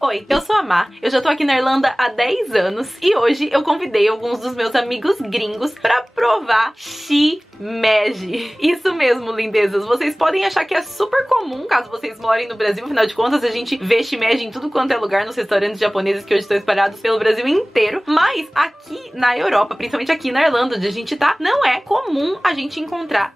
Oi, eu sou a Mar, eu já tô aqui na Irlanda há 10 anos e hoje eu convidei alguns dos meus amigos gringos pra provar shimeji. Isso mesmo, lindezas, vocês podem achar que é super comum caso vocês morem no Brasil, afinal de contas a gente vê shimeji em tudo quanto é lugar nos restaurantes japoneses que hoje estão espalhados pelo Brasil inteiro, mas aqui na Europa, principalmente aqui na Irlanda onde a gente tá, não é comum a gente encontrar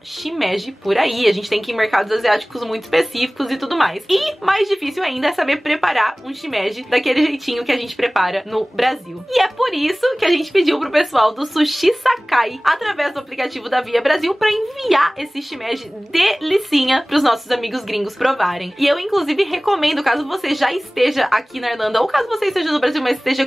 shimeji por aí, a gente tem que ir em mercados asiáticos muito específicos e tudo mais. E mais difícil ainda é saber preparar um shimeji daquele jeitinho que a gente prepara no Brasil. E é por isso que a gente pediu pro pessoal do Sushi Sakai, através do aplicativo da Via Brasil, pra enviar esse shimeji delicinha pros nossos amigos gringos provarem. E eu, inclusive, recomendo, caso você já esteja aqui na Irlanda, ou caso você esteja no Brasil, mas esteja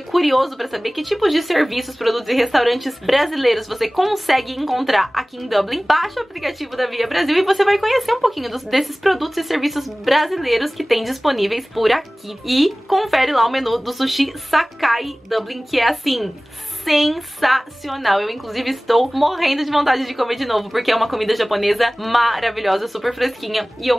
curioso pra saber que tipos de serviços, produtos e restaurantes brasileiros você consegue encontrar aqui em Dublin, baixa o aplicativo da Via Brasil e você vai conhecer um pouquinho dos, desses produtos e serviços brasileiros que tem disponíveis por aqui. E confere lá o menu do Sushi Sakai Dublin, que é assim, sensacional. Eu, inclusive, estou morrendo de vontade de comer de novo, porque é uma comida japonesa maravilhosa, super fresquinha, e eu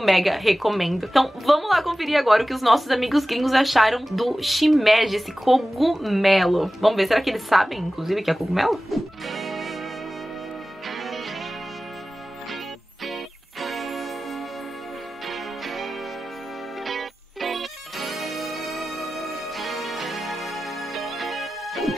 mega recomendo. Então, vamos lá conferir agora o que os nossos amigos gringos acharam do shimeji, esse cogumelo. Vamos ver, será que eles sabem, inclusive, que é cogumelo?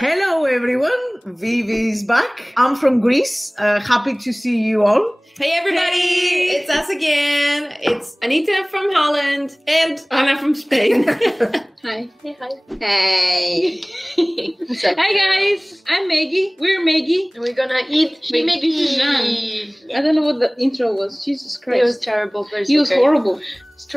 Hello, everyone. Vivi is back. I'm from Greece. Uh, happy to see you all. Hey everybody, Hey. it's us again. It's Anita from Holland and Ana from Spain. Hi. Hey, hi. Hey. Hi, guys. I'm Maggie. We're Maggie. We're gonna eat Wait, shimeki. this I don't know what the intro was. Jesus Christ. It was terrible, but it's It was horrible. It's too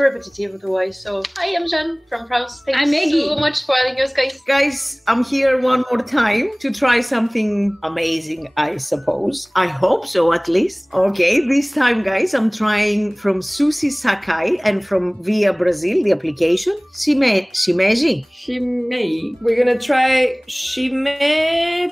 repetitive otherwise. So, hi, I'm Jeanne from France. Thanks I'm Maggie. so much for having us, guys. Guys, I'm here one more time to try something amazing, I suppose. I hope so, at least. Okay, this time, guys, I'm trying from Sushi Sakai and from Via Brasil, the application, Shime, Shimeji. Shimei. We're gonna try Shimedi.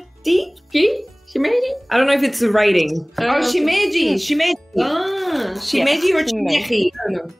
Shimedi? I don't know if it's the writing. I Oh, know if Shimeji. Shimedi. Ah, Shimeji or Shimeji. Shimeji? I don't.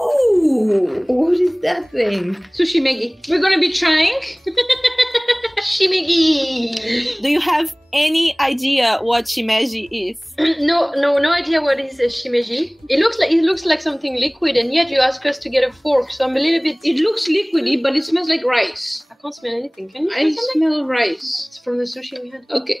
Ooh, what is that thing? Sushi Maggie. We're gonna be trying. Shimegi. Do you have any idea what shimeji is? no, no, no idea what is a shimeji. It looks like it looks like something liquid, and yet you ask us to get a fork. So I'm a little bit. It looks liquidy, but it smells like rice. I can't smell anything. Can you I smell smell rice. It's from the sushi we had. Okay.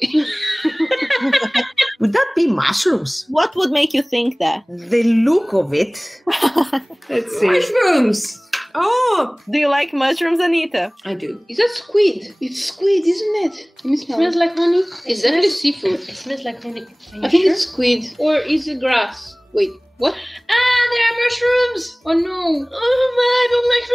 Would that be mushrooms? What would make you think that? The look of it. Let's see. Mushrooms. Oh, Do you like mushrooms, Anita? I do. Is that squid? It's squid, isn't it? Let me It smell. smells like honey. It's definitely seafood. It smells like honey. Are you I think sure? it's squid. Or is it grass? Wait, what? Ah, there are mushrooms. Oh no. Oh my, I don't like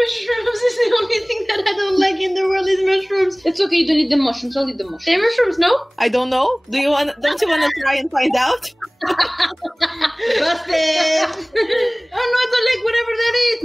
mushrooms. It's the only thing that I don't like in the world is mushrooms. It's okay, you don't eat the mushrooms. I'll eat the mushrooms. They're mushrooms, no? I don't know. Do you want? Don't you want to try and find out? Busted! oh no, I don't like whatever that is.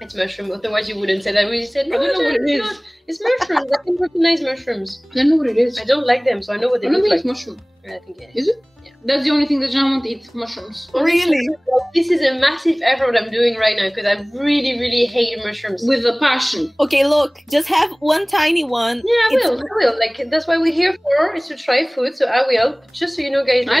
It's mushroom. Otherwise, you wouldn't say that. When you said, I no, don't know what it it's is. not. It's mushrooms. I can recognize mushrooms. I don't know what it is. I don't like them, so I know what they I don't look think like. it's mushroom. I think it Is Is it? Yeah. That's the only thing that John won't eat mushrooms. Really? This is a massive effort I'm doing right now because I really, really hate mushrooms. With a passion. Okay, look. Just have one tiny one. yeah, I It's- will. I will. Like that's why we're here for is to try food. So I will. Just so you know, guys. I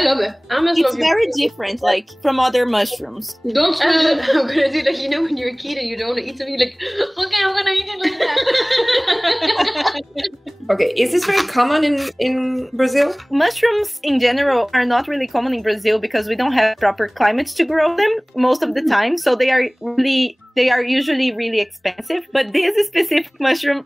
love it. I'm as It's love you. very different, like from other mushrooms. Don't smell I'm, it. I'm gonna do like you know when you're a kid and you don't want to eat something, you're like okay, I'm gonna eat it like that. Okay, is this very common in in Brazil? Mushrooms in general are not really common in Brazil because we don't have proper climates to grow them most of the time. So they are really they are usually really expensive. But this specific mushroom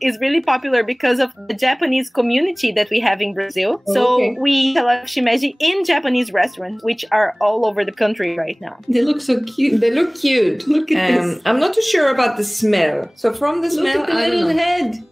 is really popular because of the Japanese community that we have in Brazil. Oh, So okay. we eat a lot of shimeji in Japanese restaurants, which are all over the country right now. They look so cute. They look cute. Look at Um, this. I'm not too sure about the smell. So from the Look smell, at the I little head.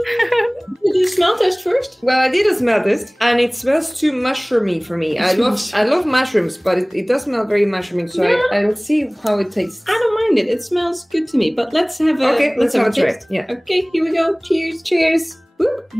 Did you smell test first? Well, I did a smell test, and it smells too mushroomy for me. I love I love mushrooms, but it, it does smell very mushroomy. So Yeah. I, I'll see how it tastes. I don't mind it. It smells good to me. But let's have a Okay, let's have a try. Yeah. Okay, here we go. Cheers. Cheers.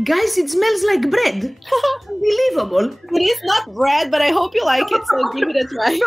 Guys, it smells like bread. Unbelievable. It is not bread, but I hope you like it, so give it a try.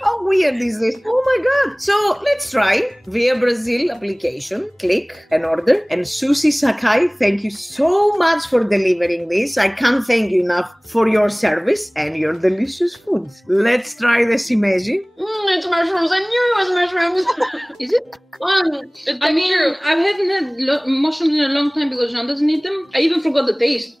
How weird is this? Oh my god. So let's try via Brasil application. Click and order. And Sushi Sakai, thank you so much for delivering this. I can't thank you enough for your service and your delicious food. Let's try the shimeji. Mm, it's mushrooms. I knew it was mushrooms. Is it? the I mean, texture- I haven't had lo- mushrooms in a long time because Jeanne doesn't eat them. I even forgot the taste,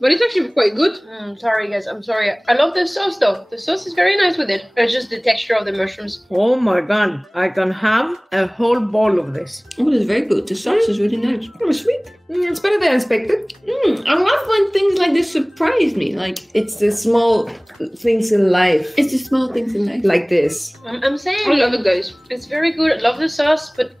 but it's actually quite good. Mm, sorry, guys. I'm sorry. I love the sauce though. The sauce is very nice with it. It's just the texture of the mushrooms. Oh my god. I can have a whole bowl of this. Oh, it's very good. The sauce is really nice. Oh, sweet. Mm, it's better than I expected. Mm, I love when things like this surprise me. Like, It's the small things in life it's the small things in life. like this. I'm, I'm saying I love it, guys. it's very good. I love the sauce, but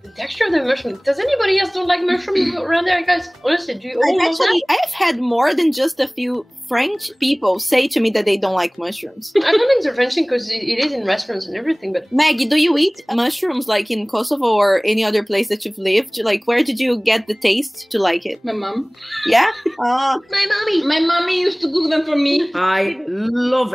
the texture of the mushroom. Does anybody else don't like mushroom around there, guys? Honestly, do you all I've love that? actually I've had more than just a few French people say to me that they don't like mushrooms. I don't think it's a French because it, it is in restaurants and everything, but Maggie, do you eat mushrooms like in Kosovo or any other place that you've lived? Like, where did you get the taste to like it? My mom. Yeah. Uh, my mommy. My mommy used to cook them for me. I love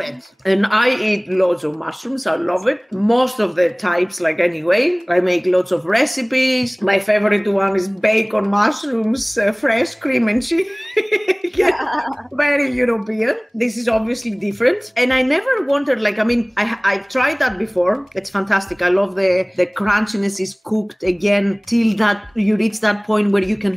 it. And I eat lots of mushrooms. I love it. Most of the types, like anyway, I make lots of recipes. My favorite one is bacon, mushrooms, uh, fresh cream and cheese. yeah. Very European. This is obviously different. And I never wondered, like, I mean, I, I've tried that before. It's fantastic. I love the, the crunchiness is cooked again till that you reach that point where you can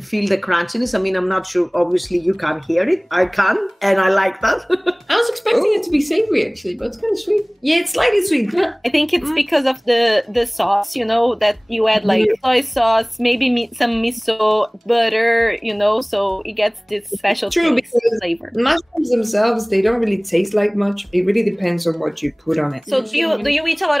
feel the crunchiness. I mean, I'm not sure. Obviously, you can't hear it. I can. And I like that. I was expecting it to be oh. savory actually, but it's kind of sweet. Yeah, it's slightly sweet. I think it's mm. because of the the sauce, you know, that you add like soy sauce, maybe mi- some miso, butter, you know, so it gets this special True, taste because- flavor. Mushrooms themselves, they don't really taste like much. It really depends on what you put on it. So do you do you eat a lot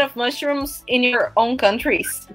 of mushrooms in your own countries?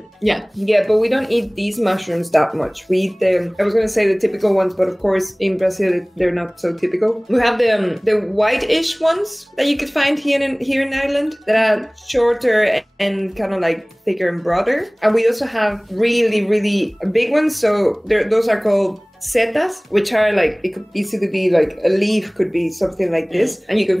Yeah, yeah, but we don't eat these mushrooms that much. We eat them. I was gonna say the typical ones, but of course in Brazil they're not so typical. We have the um, the white-ish ones that you could find here in here in Ireland that are shorter and kind of like thicker and broader. And we also have really really big ones. So they're, those are called setas, which are like it could easily be like a leaf could be something like this, and you can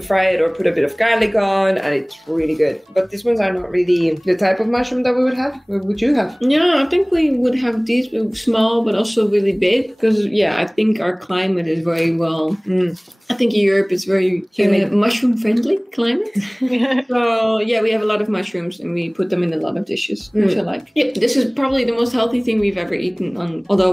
fry it or put a bit of garlic on, and it's really good. But these ones are not really the type of mushroom that we would have. What would you have? Yeah, I think we would have these uh, small but also really big because yeah, I think our climate is very well. Mm. I think Europe is very uh, mushroom friendly climate. so yeah, we have a lot of mushrooms and we put them in a lot of dishes, which I like. Yeah, this is probably the most healthy thing we've ever eaten. On although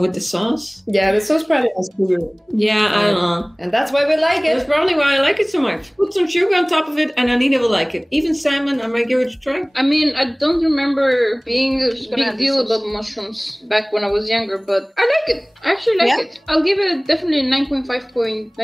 with the sauce, Yeah, the sauce probably has sugar, yeah, I don't know. and that's why we like it. That's probably why I like it so much. Put some sugar on top of it, and Anita will like it. Even salmon, I might give it a try. I mean, I don't remember being a big deal about mushrooms back when I was younger, but I like it. I actually like Yeah? it. I'll give it definitely 9.5 point,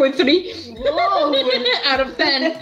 9.5.3 out of 10.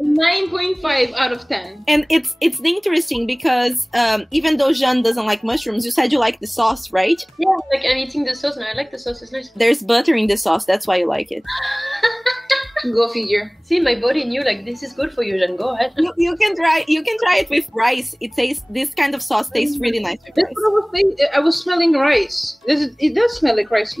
9.5 out of 10. And it's it's interesting because um, even though Jeanne doesn't like mushrooms, you said you like the sauce, right? Yeah, like I'm eating the sauce and I like the sauce. It's nice. There's butter in the sauce, that's why you like it. Go figure. See, my body knew like this is good for you. Then go ahead. You, you can try you can try it with rice. It tastes this kind of sauce tastes really nice with That's rice. what I was saying. I was smelling rice. This It does smell like rice a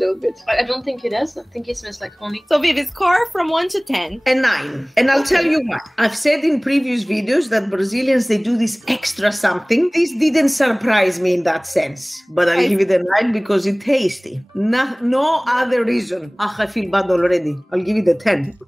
little bit. I I don't think it does. I think it smells like honey. So Viv, score from one to ten. a nine. And I'll tell you why. I've said in previous videos that Brazilians they do this extra something. This didn't surprise me in that sense, but I'll I- give it a nine because it's tasty. No, no other reason. Ah, I feel bad already. I'll give it a ten.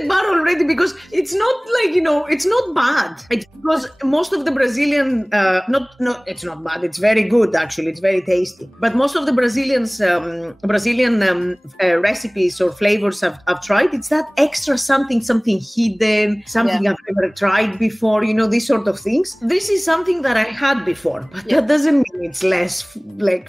It bad already because it's not like you know it's not bad. It's because most of the Brazilian uh, not no it's not bad. It's very good actually. It's very tasty. But most of the Brazilians um, Brazilian um, uh, recipes or flavors I've, I've tried, it's that extra something something hidden, something I've never tried before. You know these sort of things. This is something that I had before, but that doesn't mean it's less like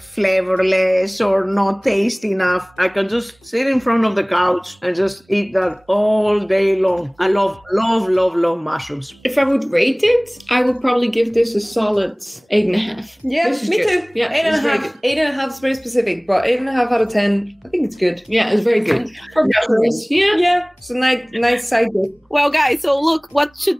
flavorless or not tasty enough. I can just sit in front of the couch and just eat that all day long. I love, love, love, love mushrooms. If I would rate it, I would probably give this a solid eight and a half. Yeah, This is me good. too. Yeah, eight and a it's very half. Eight and a half is very specific, but eight and a half out of ten, I think it's good. Yeah, it's very good. For mushrooms, yeah. Yeah, it's a nice, nice side dish. Well, guys, so look, what should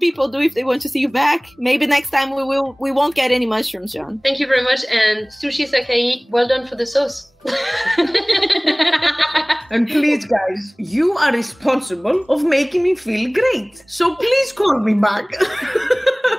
people do if they want to see you back? Maybe next time we will we won't get any mushrooms, John. Thank you very much. And sushi sakai, well done for the sauce. And please, guys, you are responsible of making me feel great. So please call me back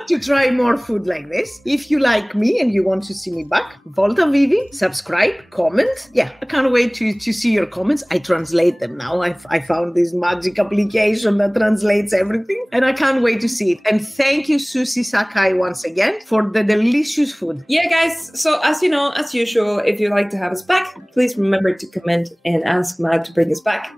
to try more food like this. If you like me and you want to see me back, Volta Vivi, subscribe, comment. Yeah, I can't wait to, to see your comments. I translate them now. I've, I found this magic application that translates everything, and I can't wait to see it. And thank you, Sushi Sakai, once again for the delicious food. Yeah, guys. So as you know, as usual, if you'd like to have us back, please remember to comment and ask Matt to bring us back.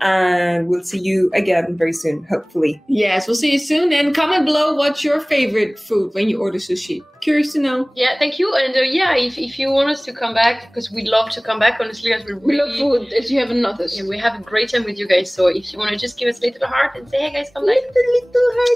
And we'll see you again very soon, hopefully. Yes, we'll see you soon. And comment below what's your favorite food when you order sushi. Curious to know. Yeah, thank you. And uh, yeah, if, if you want us to come back, because we'd love to come back, honestly, as we We love really- food, as you haven't noticed. Yeah, we have a great time with you guys. So if you want to just give us a little heart and say, hey guys, come back,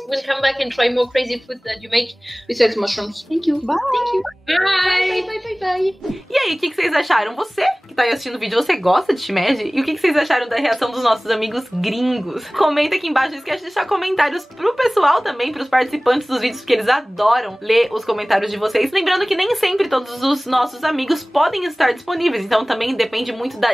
we'll come back and try more crazy food that you make. Besides mushrooms. Thank you. Bye. Thank you. Bye. Bye, bye, bye, bye. E aí, o que, que vocês acharam? Você que tá aí assistindo o vídeo, você gosta de shimeji? E o que, que vocês acharam da reação dos nossos amigos gringos? Comenta aqui embaixo, não esquece de deixar comentários pro pessoal também, pros participantes dos vídeos, porque eles adoram ler os comentários de vocês. Lembrando que nem sempre todos os nossos amigos podem estar disponíveis, então também depende muito da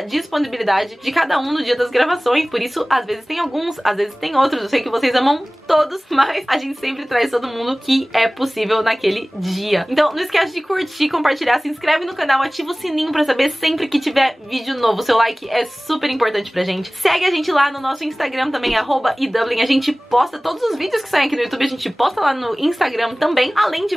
disponibilidade de cada um no dia das gravações. Por isso, às vezes tem alguns, às vezes tem outros. Eu sei que vocês amam todos, mas a gente sempre traz todo mundo que é possível naquele dia. Então, não esquece de curtir, compartilhar, se inscreve no canal, ativa o sininho pra saber sempre que tiver vídeo novo. Seu like é super importante pra gente. Segue a gente lá no nosso Instagram também, arroba. A gente posta todos os vídeos que saem aqui no YouTube, a gente posta lá no Instagram também, além de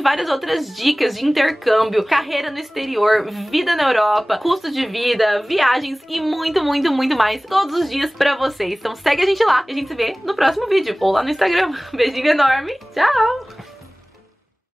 várias outras dicas de intercâmbio, carreira no exterior, vida na Europa, custo de vida, viagens e muito, muito, muito mais todos os dias pra vocês. Então segue a gente lá e a gente se vê no próximo vídeo ou lá no Instagram. Beijinho enorme, tchau!